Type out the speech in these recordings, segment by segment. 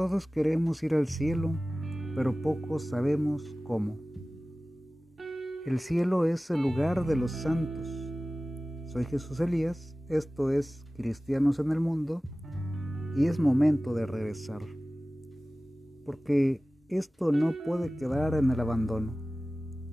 Todos queremos ir al cielo, pero pocos sabemos cómo. El cielo es el lugar de los santos. Soy Jesús Elías, esto es Cristianos en el Mundo, y es momento de regresar. Porque esto no puede quedar en el abandono.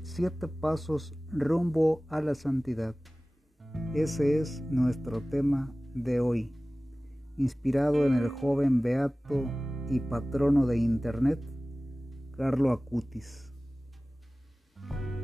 Siete pasos rumbo a la santidad. Ese es nuestro tema de hoy, inspirado en el joven beato y patrono de Internet, Carlo Acutis.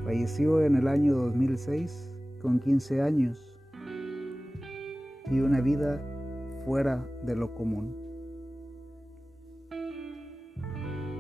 Falleció en el año 2006 con 15 años y una vida fuera de lo común.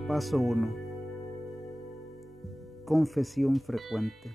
Paso 1. Confesión frecuente.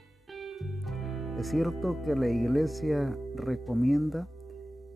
Es cierto que la iglesia recomienda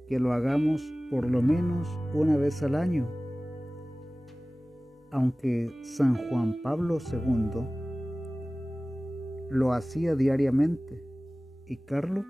que lo hagamos por lo menos una vez al año, aunque San Juan Pablo II lo hacía diariamente y Carlo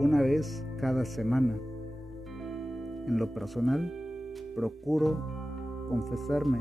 una vez cada semana. En lo personal, procuro confesarme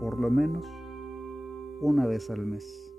por lo menos una vez al mes.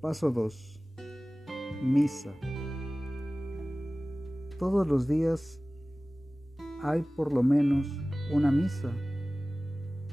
Paso 2. Misa. Todos los días hay por lo menos una misa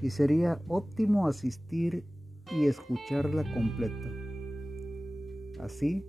y sería óptimo asistir y escucharla completa. Así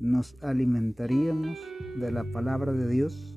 nos alimentaríamos de la palabra de Dios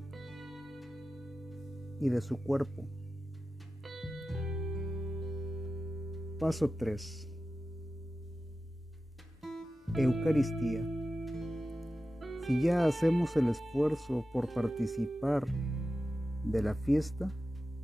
y de su cuerpo. Paso 3. Eucaristía. Si ya hacemos el esfuerzo por participar de la fiesta,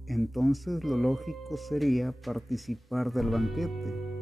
entonces lo lógico sería participar del banquete.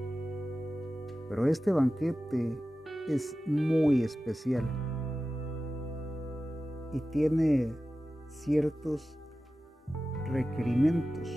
Pero este banquete es muy especial y tiene ciertos requerimientos.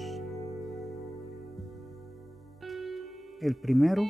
El primero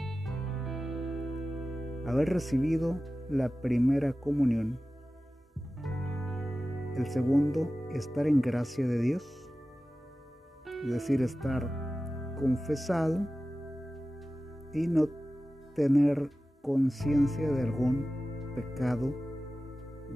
haber recibido la primera comunión. El segundo, estar en gracia de Dios, es decir, estar confesado y no tener conciencia de algún pecado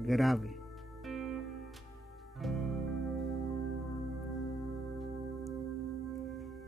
grave.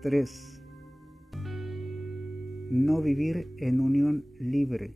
Tres, no vivir en unión libre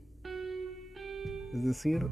es decir,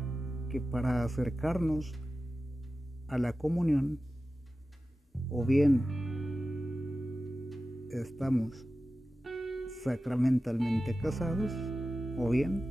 que para acercarnos a la comunión, o bien estamos sacramentalmente casados, o bien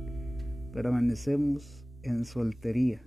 permanecemos en soltería,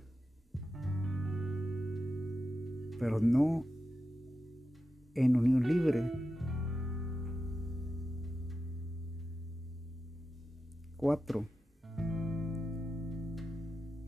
pero no en unión libre. Cuatro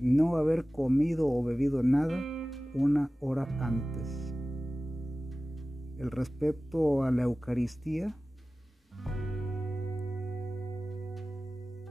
no haber comido o bebido nada una hora antes. El respeto a la Eucaristía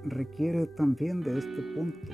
requiere también de este punto,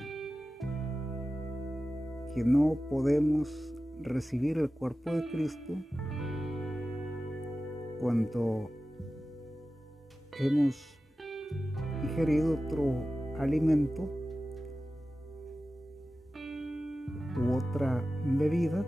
que no podemos recibir el cuerpo de Cristo cuando hemos ingerido otro alimento otra bebida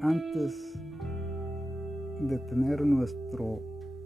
antes de tener nuestro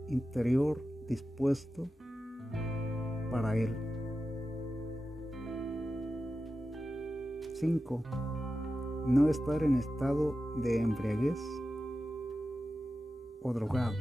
interior dispuesto para Él. 5. No estar en estado de embriaguez o drogado.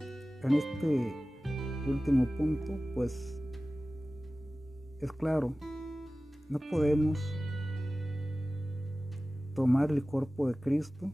En este último punto, pues es claro, no podemos tomar el cuerpo de Cristo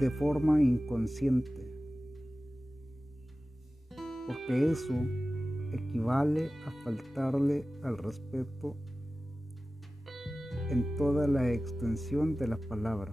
de forma inconsciente, porque eso equivale a faltarle al respeto en toda la extensión de la palabra.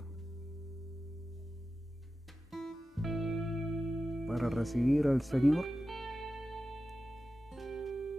Para recibir al Señor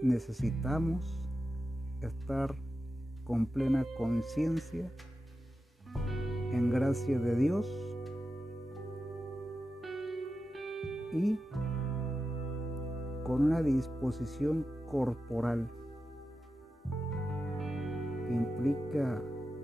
necesitamos estar con plena conciencia, en gracia de Dios y con una disposición corporal. Que implica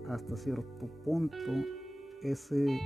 hasta cierto punto ese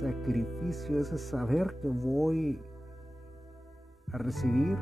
sacrificio, ese saber que voy a recibir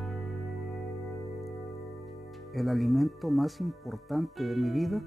el alimento más importante de mi vida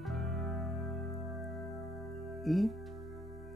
y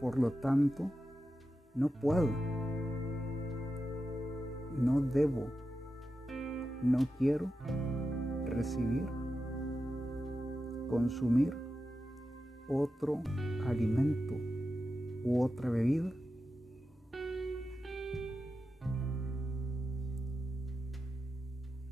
por lo tanto no puedo, no debo, no quiero recibir, consumir otro alimento u otra bebida.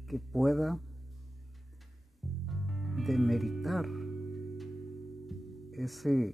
Que pueda demeritar ese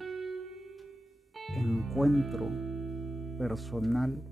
encuentro personal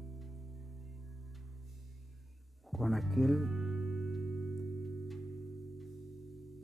con aquel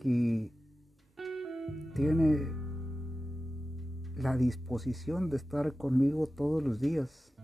que tiene la disposición de estar conmigo todos los días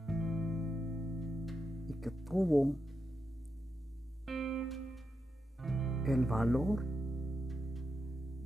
y que tuvo el valor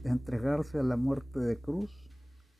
entregarse a la muerte de cruz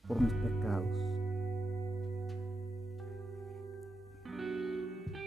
por mis pecados.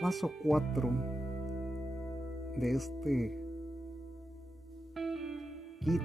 Paso 4 de este kit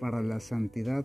para la santidad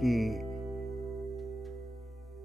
que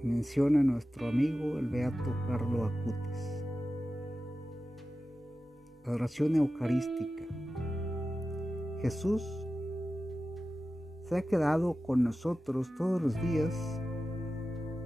menciona nuestro amigo el beato Carlo Acutis. Adoración eucarística. Jesús se ha quedado con nosotros todos los días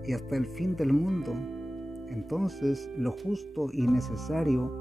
y hasta el fin del mundo. Entonces lo justo y necesario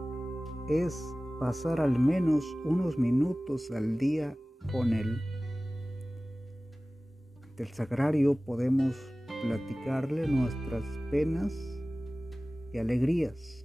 es pasar al menos unos minutos al día con Él. Ante el sagrario podemos platicarle nuestras penas y alegrías.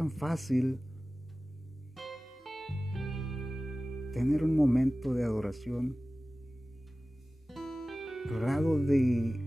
Tan fácil tener un momento de adoración, grado de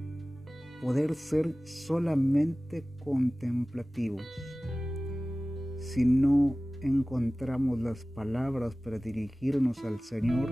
poder ser solamente contemplativos. Si no encontramos las palabras para dirigirnos al Señor,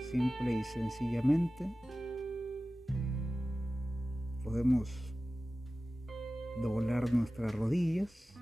simple y sencillamente podemos doblar nuestras rodillas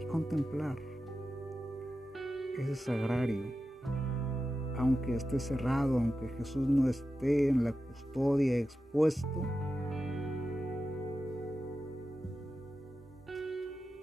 y contemplar ese sagrario. Aunque esté cerrado, aunque Jesús no esté en la custodia expuesto,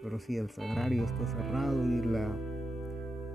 pero si el sagrario está cerrado y la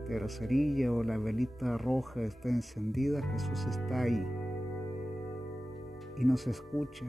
tercerilla o la velita roja está encendida, Jesús está ahí y nos escucha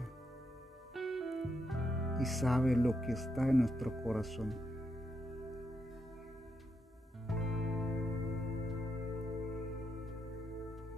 y sabe lo que está en nuestro corazón.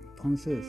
Entonces,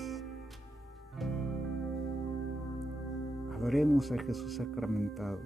adoremos a Jesús sacramentado,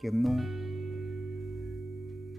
que no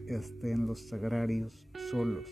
esté en los sagrarios solos.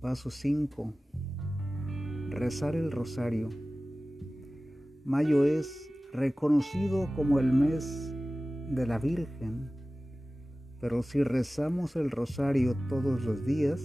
Paso 5. Rezar el rosario. Mayo es reconocido como el mes de la Virgen pero si rezamos el rosario todos los días,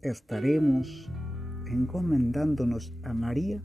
estaremos encomendándonos a María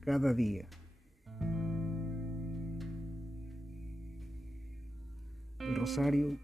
cada día. El rosario,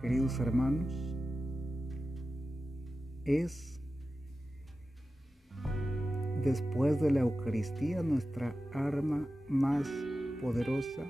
queridos hermanos, es después de la Eucaristía nuestra arma más poderosa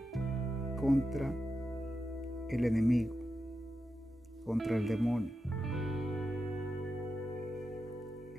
contra el enemigo, contra el demonio.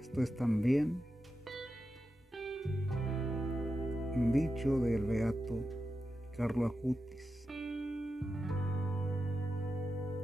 Esto es también un dicho del beato Carlo Acutis.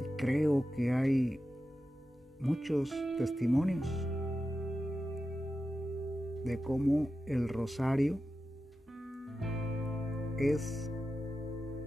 Y creo que hay muchos testimonios de cómo el rosario es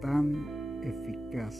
tan eficaz.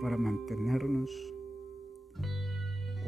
Para mantenernos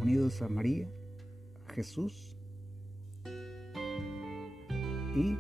unidos a María, Jesús y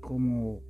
como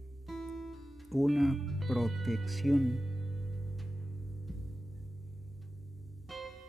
una protección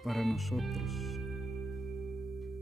para nosotros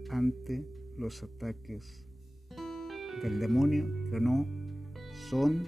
ante los ataques del demonio que no son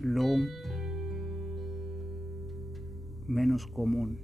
lo menos común,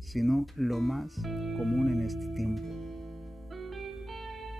sino lo más común en este tiempo.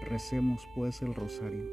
Recemos pues el rosario.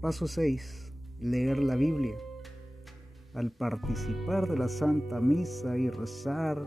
Paso 6. Leer la Biblia. Al participar de la Santa Misa y rezar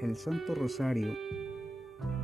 el Santo Rosario,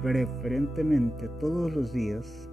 preferentemente todos los días,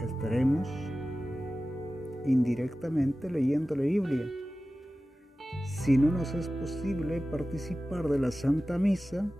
estaremos indirectamente leyendo la Biblia. Si no nos es posible participar de la Santa Misa,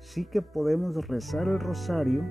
sí que podemos rezar el rosario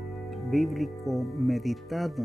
bíblico meditado,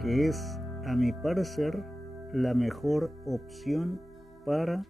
que es, a mi parecer, la mejor opción para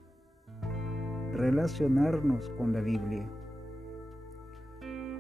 relacionarnos con la Biblia.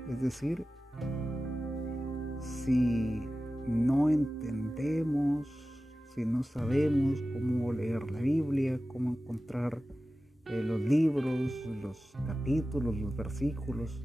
Es decir, si no entendemos, si no sabemos cómo leer la Biblia, cómo encontrar eh, los libros, los capítulos, los versículos,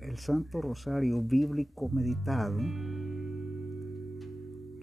el Santo Rosario Bíblico Meditado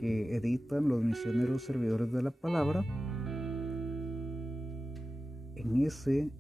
que editan los misioneros servidores de la palabra, en ese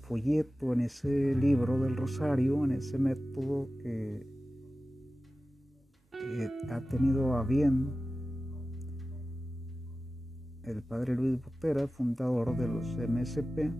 folleto, en ese libro del Rosario, en ese método que ha tenido a bien el padre Luis Botera, fundador de los MSP,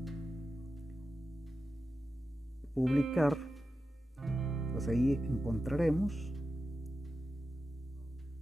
publicar, pues ahí encontraremos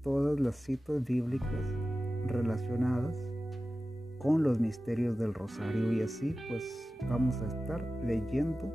todas las citas bíblicas relacionadas con los misterios del rosario y así pues vamos a estar leyendo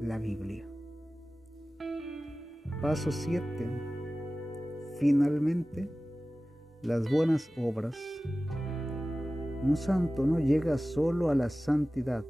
la Biblia. Paso 7. Finalmente, las buenas obras. Un santo no llega solo a la santidad,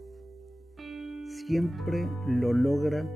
siempre lo logra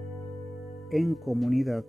en comunidad.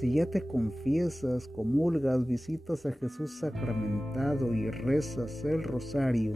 Si ya te confiesas, comulgas, visitas a Jesús sacramentado y rezas el rosario,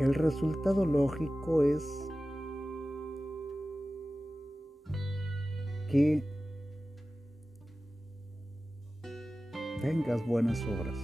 el resultado lógico es que tengas buenas obras.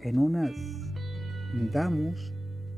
En unas damos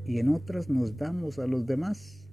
y en otras nos damos a los demás.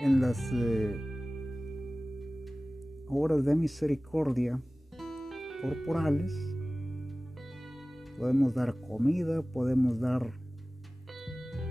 En las eh, obras de misericordia corporales podemos dar comida, podemos dar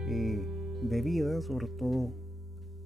eh, bebida, sobre todo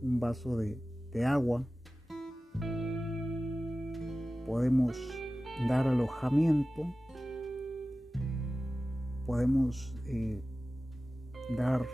un vaso de, agua. Podemos dar alojamiento. Podemos eh, dar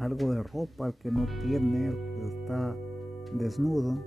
algo de ropa al que no tiene, que está desnudo.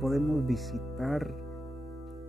Podemos visitar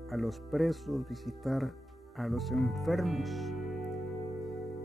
a los presos, visitar a los enfermos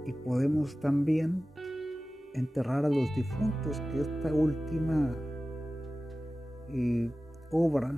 y podemos también enterrar a los difuntos, que esta última eh, obra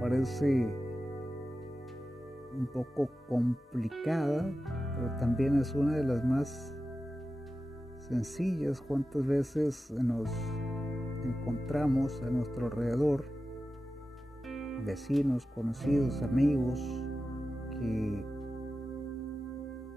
parece un poco complicada, pero también es una de las más sencillas. ¿Cuántas veces nos encontramos a nuestro alrededor vecinos, conocidos, amigos que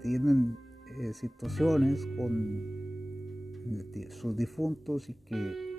tienen eh, situaciones con sus difuntos y que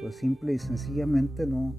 pues simple y sencillamente no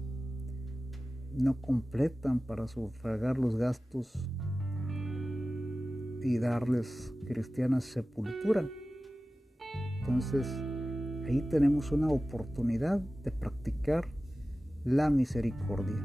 no completan para sufragar los gastos y darles cristiana sepultura. Entonces, ahí tenemos una oportunidad de practicar la misericordia.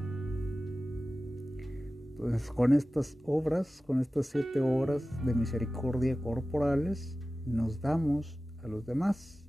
Entonces, con estas obras, con estas siete obras de misericordia corporales, nos damos a los demás,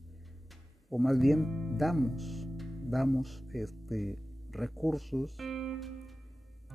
o más bien damos, damos este, recursos,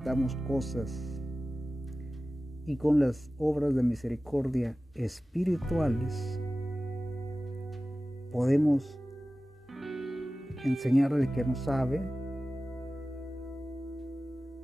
damos cosas, y con las obras de misericordia espirituales podemos enseñar al que no sabe,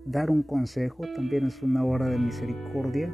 dar un consejo, también es una obra de misericordia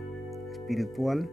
espiritual,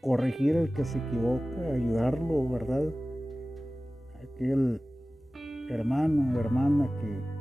corregir al que se equivoca, ayudarlo, ¿verdad? Aquel hermano o hermana que,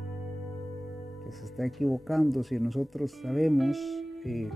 se está equivocando, si nosotros sabemos eh,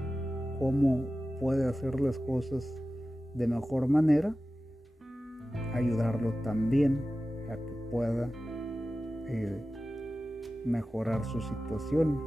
cómo puede hacer las cosas de mejor manera, ayudarlo también a que pueda eh, mejorar su situación.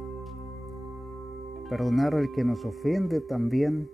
Perdonar al que nos ofende también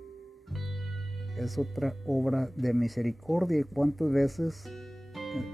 es otra obra de misericordia. ¿Cuántas veces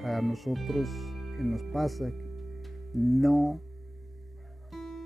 a nosotros nos pasa no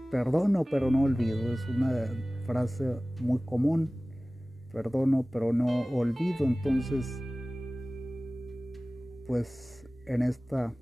perdono pero no olvido? Es una frase muy común. Perdono pero no olvido. Entonces, pues en esta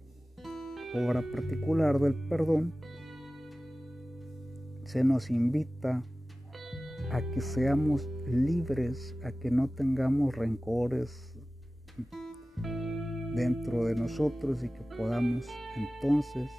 obra particular del perdón, se nos invita a que seamos libres, a que no tengamos rencores dentro de nosotros y que podamos entonces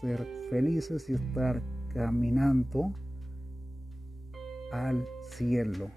ser felices y estar caminando al cielo.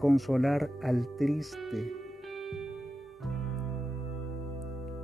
Consolar al triste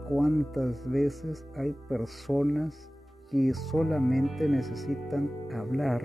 cuántas veces hay personas que solamente necesitan hablar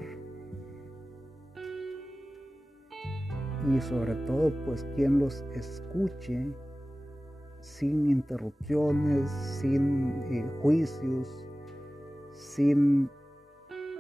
y sobre todo pues quien los escuche sin interrupciones, sin eh, juicios, sin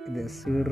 decir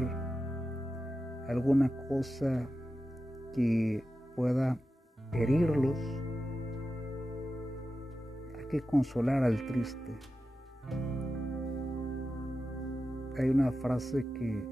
alguna cosa que pueda herirlos que consolar al triste. Hay una frase que,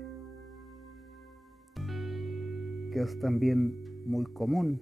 que es también muy común.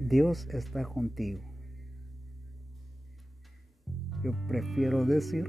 Dios está contigo. Yo prefiero decir,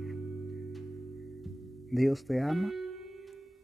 Dios te ama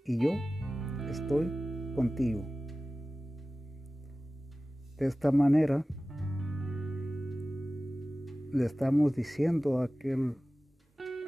y yo estoy contigo. De esta manera, le estamos diciendo a aquel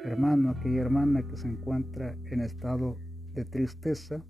hermano, aquella hermana que se encuentra en estado de tristeza,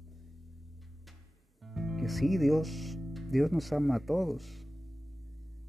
que sí, Dios, Dios nos ama a todos,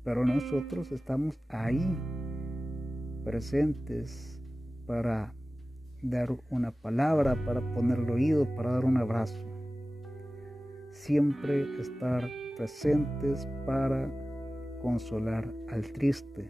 pero nosotros estamos ahí presentes para dar una palabra, para poner el oído, para dar un abrazo. Siempre estar presentes para consolar al triste.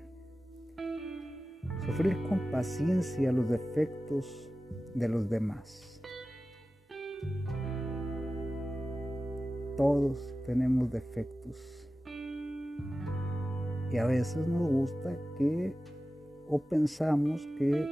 Sufrir con paciencia los defectos de los demás. Todos tenemos defectos. Y a veces nos gusta que o pensamos que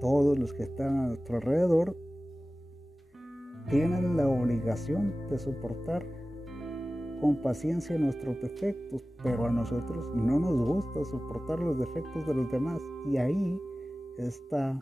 todos los que están a nuestro alrededor tienen la obligación de soportar con paciencia nuestros defectos, pero a nosotros no nos gusta soportar los defectos de los demás. Y ahí está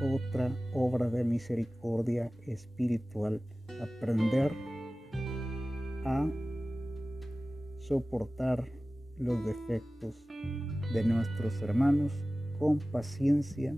otra obra de misericordia espiritual, aprender a soportar los defectos de nuestros hermanos con paciencia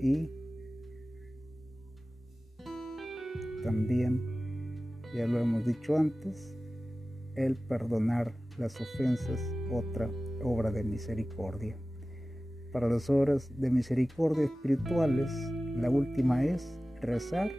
y también, ya lo hemos dicho antes, el perdonar las ofensas, otra obra de misericordia. Para las obras de misericordia espirituales, la última es rezar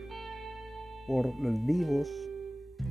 por los vivos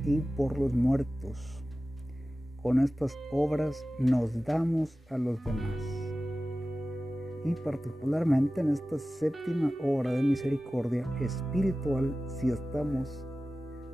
y por los muertos. Con estas obras nos damos a los demás y particularmente en esta séptima hora de misericordia espiritual si estamos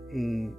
eh,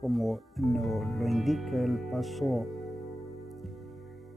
como lo indica el paso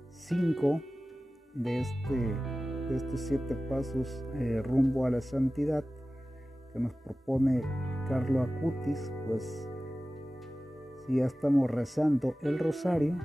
5 de, este, de estos siete pasos eh, rumbo a la santidad que nos propone Carlo Acutis, pues si ya estamos rezando el rosario,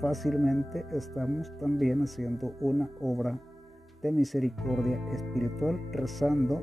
fácilmente estamos también haciendo una obra de misericordia espiritual, rezando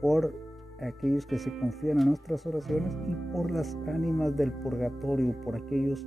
por aquellos que se confían en nuestras oraciones y por las ánimas del purgatorio, por aquellos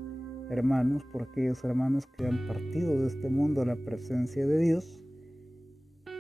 hermanos, por aquellas hermanas que han partido de este mundo a la presencia de Dios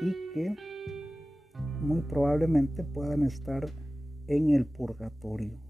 y que muy probablemente puedan estar en el purgatorio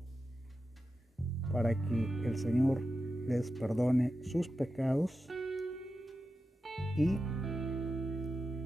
para que el Señor les perdone sus pecados y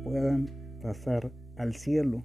puedan pasar al cielo.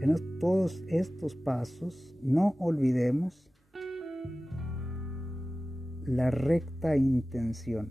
En todos estos pasos no olvidemos la recta intención.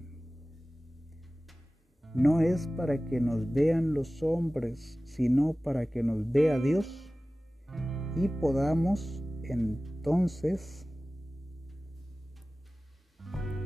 No es para que nos vean los hombres, sino para que nos vea Dios y podamos entonces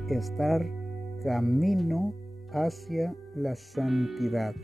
estar camino hacia la santidad.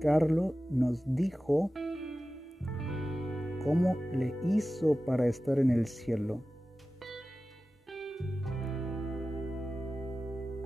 Carlos nos dijo cómo le hizo para estar en el cielo.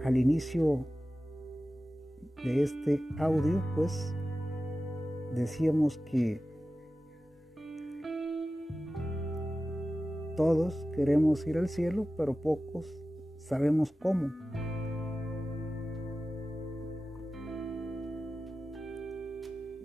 Al inicio de este audio, pues decíamos que todos queremos ir al cielo, pero pocos sabemos cómo.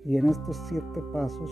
Y en estos siete pasos,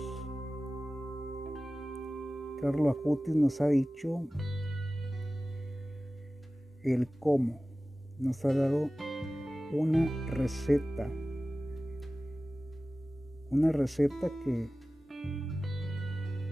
Carlos Acutis nos ha dicho el cómo. Nos ha dado una receta. Una receta que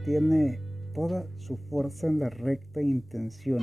tiene toda su fuerza en la recta intención.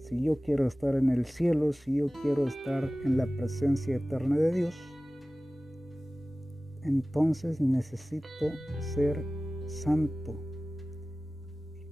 Si yo quiero estar en el cielo, si yo quiero estar en la presencia eterna de Dios, entonces necesito ser santo.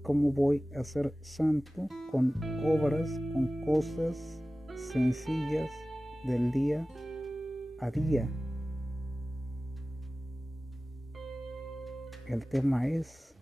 ¿Cómo voy a ser santo? Con obras, con cosas sencillas del día a día. El tema es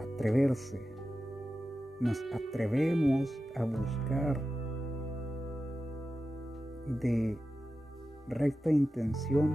atreverse nos atrevemos a buscar de recta intención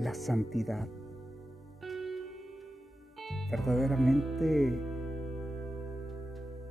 la santidad. Verdaderamente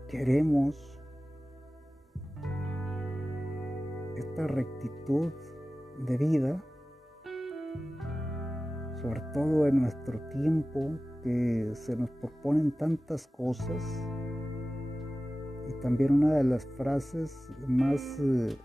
queremos esta rectitud de vida, sobre todo en nuestro tiempo que se nos proponen tantas cosas. Y también una de las frases más eh,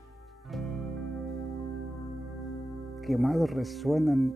que más resuenan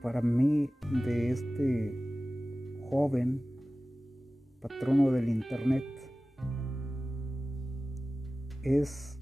para mí de este joven patrono del internet es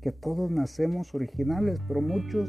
que todos nacemos originales, pero muchos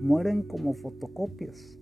mueren como fotocopias.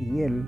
Y él,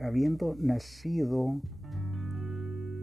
habiendo nacido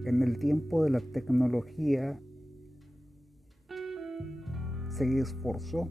en el tiempo de la tecnología, se esforzó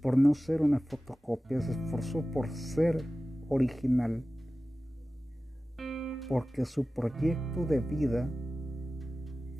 por no ser una fotocopia, se esforzó por ser original, porque su proyecto de vida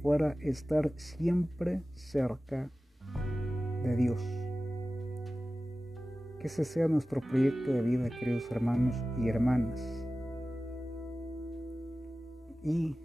fuera estar siempre cerca de Dios. Que ese sea nuestro proyecto de vida, queridos hermanos y hermanas. Y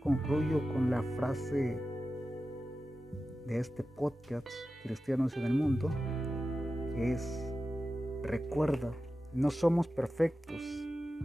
concluyo con la frase de este podcast, Cristianos en el Mundo, que es, recuerda, no somos perfectos,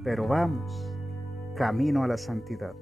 pero vamos camino a la santidad.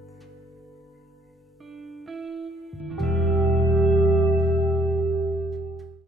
you